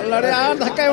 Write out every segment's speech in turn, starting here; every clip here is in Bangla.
আল্লাহ আর ধাক্কায়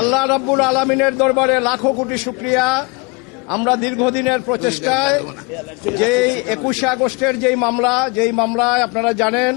আল্লাহ রাব্বুল আলমিনের দরবারে লাখো কোটি শুক্রিয়া। আমরা দীর্ঘদিনের প্রচেষ্টায় যেই একুশে আগস্টের যেই মামলা, যেই মামলায় আপনারা জানেন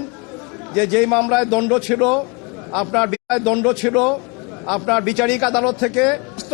যে যেই মামলায় দণ্ড ছিল, আপনার দণ্ড ছিল, আপনার বিচারিক আদালত থেকে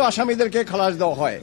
আসামিদেরকে খালাস দেওয়া হয়।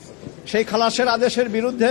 সেই খালাসের আদেশের বিরুদ্ধে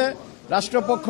রাষ্ট্রপক্ষ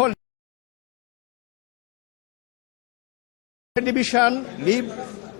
ডিভিশন লিভ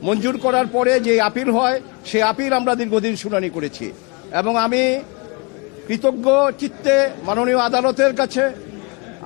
মঞ্জুর করার পরে যে আপিল হয়, সেই আপিল আমরা দীর্ঘদিন শুনানি করেছি। এবং আমি কৃতজ্ঞ চিত্তে মাননীয় আদালতের কাছে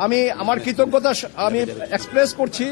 আমি আমার কৃতজ্ঞতা আমি এক্সপ্রেস করছি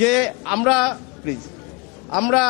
যে আমরা প্লিজ আমরা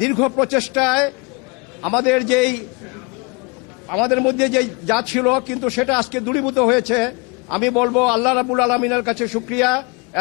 দীর্ঘ প্রচেষ্টায় আমাদের যেই, আমাদের মধ্যে যে যা ছিল, কিন্তু সেটা আজকে দূরীভূত হয়েছে। আমি বলব, আল্লাহ রাবুল আলমিনের কাছে শুক্রিয়া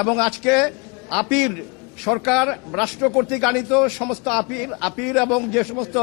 এবং আজকে আপিল সরকার, রাষ্ট্র কর্তৃক আনিত সমস্ত আপিল আপিল এবং যে সমস্ত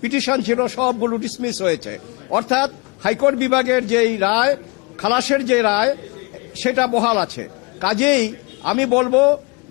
পিটিশন ছিল, সবগুলো ডিসমিস হয়েছে। অর্থাৎ হাইকোর্ট বিভাগের যেই রায়, খালাসের যে রায়, সেটা বহাল আছে। কাজেই আমি বলব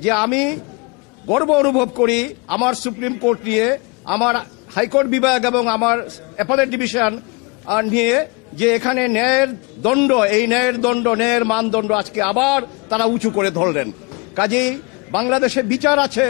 যে আমি গর্ব অনুভব করি আমার সুপ্রিম কোর্ট নিয়ে, আমার হাইকোর্ট বিভাগ এবং আমার অ্যাপালেট ডিভিশন নিয়ে যে এখানে ন্যায়ের দণ্ড, এই ন্যায়ের দণ্ড, ন্যায়ের মানদণ্ড আজকে আবার তারা উঁচু করে ধরলেন। কাজেই বাংলাদেশে বিচার আছে,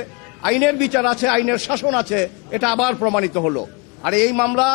আইনের বিচার আছে, আইনের শাসন আছে, এটা আবার প্রমাণিত হলো। আর এই মামলা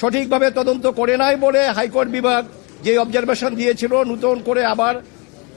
সঠিকভাবে তদন্ত করে নাই বলে হাইকোর্ট বিভাগ যে অবজারভেশন দিয়েছিল, নতুন করে আবার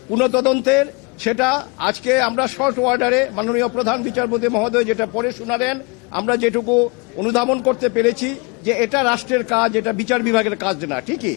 পুনঃতদন্তের সেটা আজকে আমরা শর্ট অর্ডারে মাননীয় প্রধান বিচারপতি মহোদয় যেটা পরে শোনালেন, আমরা যেটুকু অনুধাবন করতে পেরেছি যে এটা রাষ্ট্রের কাজ, এটা বিচার বিভাগের কাজ না, ঠিকই?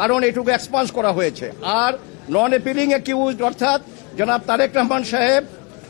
কারণ এটুকু এক্সপান্স করা হয়েছে। আর নন এপিলিং অ্যাকিউজ অর্থাৎ জনাব তারেক রহমান সাহেব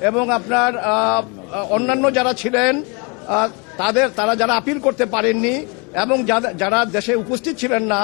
এবং আপনার অন্যান্য যারা ছিলেন তাদের, তারা যারা আপিল করতে পারেননি এবং যারা দেশে উপস্থিত ছিলেন না,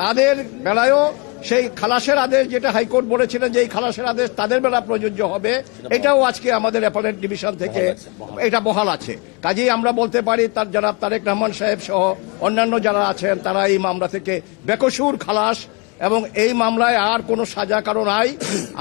তাদের বেলায়ও সেই খালাসের আদেশ যেটা হাইকোর্ট বলেছিলেন যে এই খালাসের আদেশ তাদের বেলা প্রযোজ্য হবে এটাও আজকে আমাদের অ্যাপালেট ডিভিশন থেকে এটা বহাল আছে। কাজেই আমরা বলতে পারি তার যারা তারেক রহমান সাহেব সহ অন্যান্য যারা আছেন তারা এই মামলা থেকে বেকসুর খালাস এবং এই মামলায় আর কোনো সাজা কারণ নাই।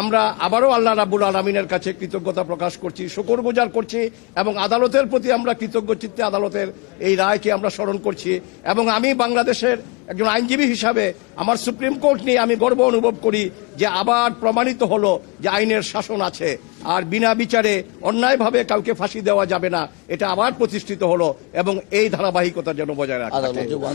আমরা আবারও আল্লাহ রাবুল আলমিনের কাছে কৃতজ্ঞতা প্রকাশ করছি, শকর গুজার করছি এবং আদালতের প্রতি আমরা কৃতজ্ঞ চিত্তে আদালতের এই রায়কে আমরা স্মরণ করছি এবং আমি বাংলাদেশের একজন আইনজীবী হিসাবে আমার সুপ্রিম কোর্ট নিয়ে আমি গর্ব অনুভব করি যে আবার প্রমাণিত হলো যে আইনের শাসন আছে। আর বিনা বিচারে অন্যায়ভাবে কাউকে ফাঁসি দেওয়া যাবে না এটা আবার প্রতিষ্ঠিত হলো এবং এই ধারাবাহিকতা যেন বজায় রাখা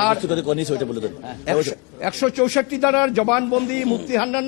আর- একশো চৌষট্টি ধারার জবানবন্দি মুফতি হান্নান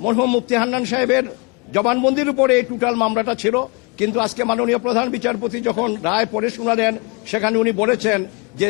মরহুম মুফতি হান্নান সাহেবের জবানবন্দির উপরে এই টোটাল মামলাটা ছিল কিন্তু আজকে মাননীয় প্রধান বিচারপতি যখন রায় পড়ে শোনালেন সেখানে উনি বলেছেন যে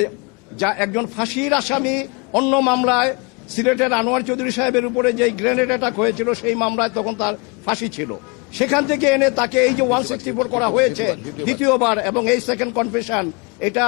যা একজন ফাঁসির আসামি অন্য মামলায় সিলেটের আনোয়ার চৌধুরী সাহেবের উপরে যে গ্রেনেড অ্যাটাক হয়েছিল, সেই মামলায় তখন তার ফাঁসি ছিল। সেখান থেকে এনে তাকে এই যে ওয়ান সিক্সটি ফোর করা হয়েছে দ্বিতীয়বার, এবং এই সেকেন্ড কনফেশন, এটা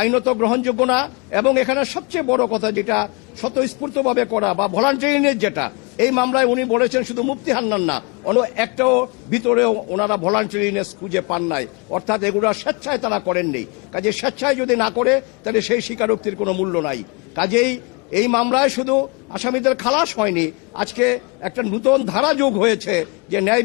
আইনত গ্রহণযোগ্য না, এবং এখানে সবচেয়ে বড় কথা যেটা, স্বতঃস্ফূর্তভাবে করা বা ভলান্টিয়ারিনের যেটা, এই মামলায় উনি বলেছেন শুধু মুক্তি হান্নান না, অন্য একটাও ভিতরেও ওনারা ভলান্টিয়ারিনেস খুঁজে পান নাই। অর্থাৎ এগুলো স্বেচ্ছায় তারা করেননি। কাজে স্বেচ্ছায় যদি না করে, তাহলে সেই স্বীকারোক্তির কোনো মূল্য নাই। কাজেই এই মামলায় শুধু আসামিদের খালাস হয়নি আজকে একটা নতুন ধারা যোগ হয়েছে যে ন্যায়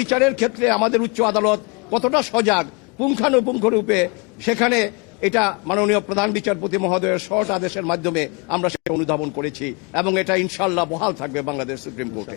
বিচারের ক্ষেত্রে আমাদের উচ্চ আদালত কতটা সজাগ পুঙ্খানুপুঙ্খ রূপে সেখানে এটা মাননীয় প্রধান বিচারপতি মহোদয়ের শর্ট আদেশের মাধ্যমে আমরা সেটা অনুধাবন করেছি এবং এটা ইনশাল্লাহ বহাল থাকবে বাংলাদেশ সুপ্রিম কোর্টে।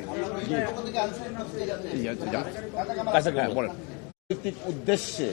হ্যাঁ, উদ্দেশ্যে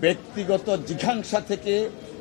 ব্যক্তিগত জিঘাংসা থেকে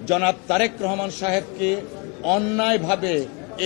জনাব তারেক রহমান সাহেবকে অন্যায়ভাবে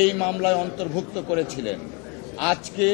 এই মামলায় অন্তর্ভুক্ত করেছিলেন। আজকে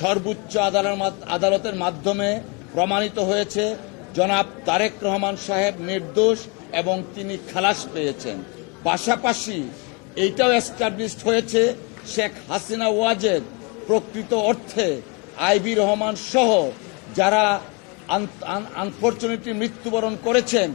সর্বোচ্চ আদালত আদালতের মাধ্যমে প্রমাণিত হয়েছে, জনাব তারেক রহমান সাহেব নির্দোষ এবং তিনি খালাস পেয়েছেন। পাশাপাশি এইটাও এস্টাবলিশড হয়েছে, শেখ হাসিনা ওয়াজেদ প্রকৃত অর্থে আইবি রহমান সহ যারা আনফর্চুনেটলি মৃত্যুবরণ করেছেন,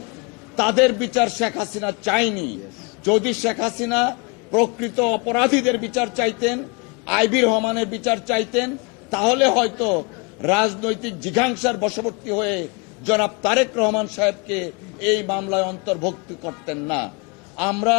তাদের বিচার শেখ হাসিনা চায়নি। যদি শেখ হাসিনা প্রকৃত অপরাধীদের বিচার চাইতেন আইবি রহমানের বিচার চাইতেন, তাহলে হয়তো রাজনৈতিক জিঘাংসার বশবর্তী হয়ে জনাব তারেক রহমান সাহেবকে এই মামলায় অন্তর্ভুক্ত করতেন না। আমরা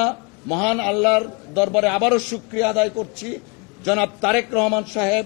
মহান আল্লাহর দরবারে আবারও শুক্রিয়া আদায় করছি। জনাব তারেক রহমান সাহেব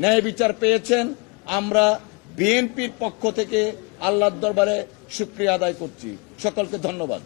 ন্যায় বিচার পেয়েছেন। আমরা বিএনপির পক্ষ থেকে আল্লাহর দরবারে শুক্রিয়া আদায় করছি। সকলকে ধন্যবাদ।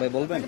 ভাই বলবেন?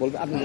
বলবেন। আপনি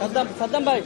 সাদ্দাম সাদ্দাম ভাই।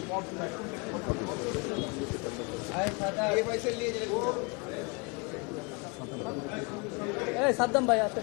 এই সাদ্দাম ভাই আছে।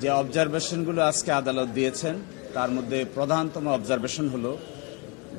যে অবজারভেশনগুলো আজকে আদালত দিয়েছেন তার মধ্যে প্রধানতম অবজারভেশন হলো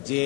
যে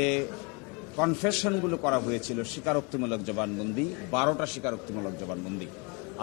কনফেশনগুলো করা হয়েছিল স্বীকারোক্তিমূলক জবানবন্দি বারোটা স্বীকারোক্তিমূলক জবানবন্দি।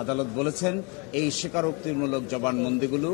আদালত বলেছেন এই স্বীকারোক্তিমূলক জবানবন্দিগুলো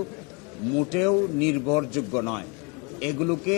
মোটেও নির্ভরযোগ্য নয়। এগুলোকে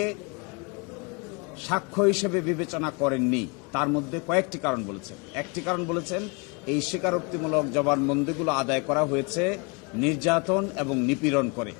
সাক্ষ্য হিসেবে বিবেচনা করেননি। তার মধ্যে কয়েকটি কারণ বলেছেন। একটি কারণ বলেছেন, এই স্বীকারোক্তিমূলক জবানবন্দিগুলো আদায় করা হয়েছে নির্যাতন এবং নিপীড়ন করে।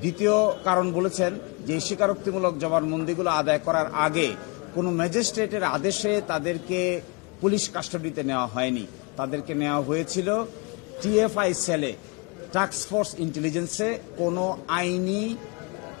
দ্বিতীয় কারণ বলেছেন যে স্বীকারোক্তিমূলক জবানবন্দিগুলো আদায় করার আগে কোনো ম্যাজিস্ট্রেটের আদেশে তাদেরকে পুলিশ কাস্টডিতে নেওয়া হয়নি। তাদেরকে নেওয়া হয়েছিল টিএফআই সেলে। ফোর্স ইন্টেলিজেন্সে কোনো আইনি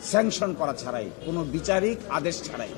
স্যাংশন করা ছাড়াই, কোনো বিচারিক আদেশ ছাড়াই।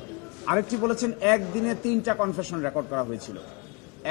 আরেকটি বলেছেন, একদিনে তিনটা কনফেশন রেকর্ড করা হয়েছিল।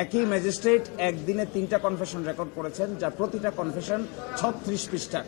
একই ম্যাজিস্ট্রেট একদিনে তিনটা কনফেশন রেকর্ড করেছেন যা প্রতিটা কনফেশন ছত্রিশ পৃষ্ঠা।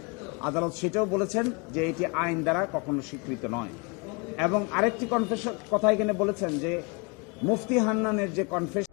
আদালত সেটাও বলেছেন যে এটি আইন দ্বারা কখনো স্বীকৃত নয়। এবং আরেকটি কনফেশন কথা এখানে বলেছেন যে মুফতি হান্নানের যে কনফেশন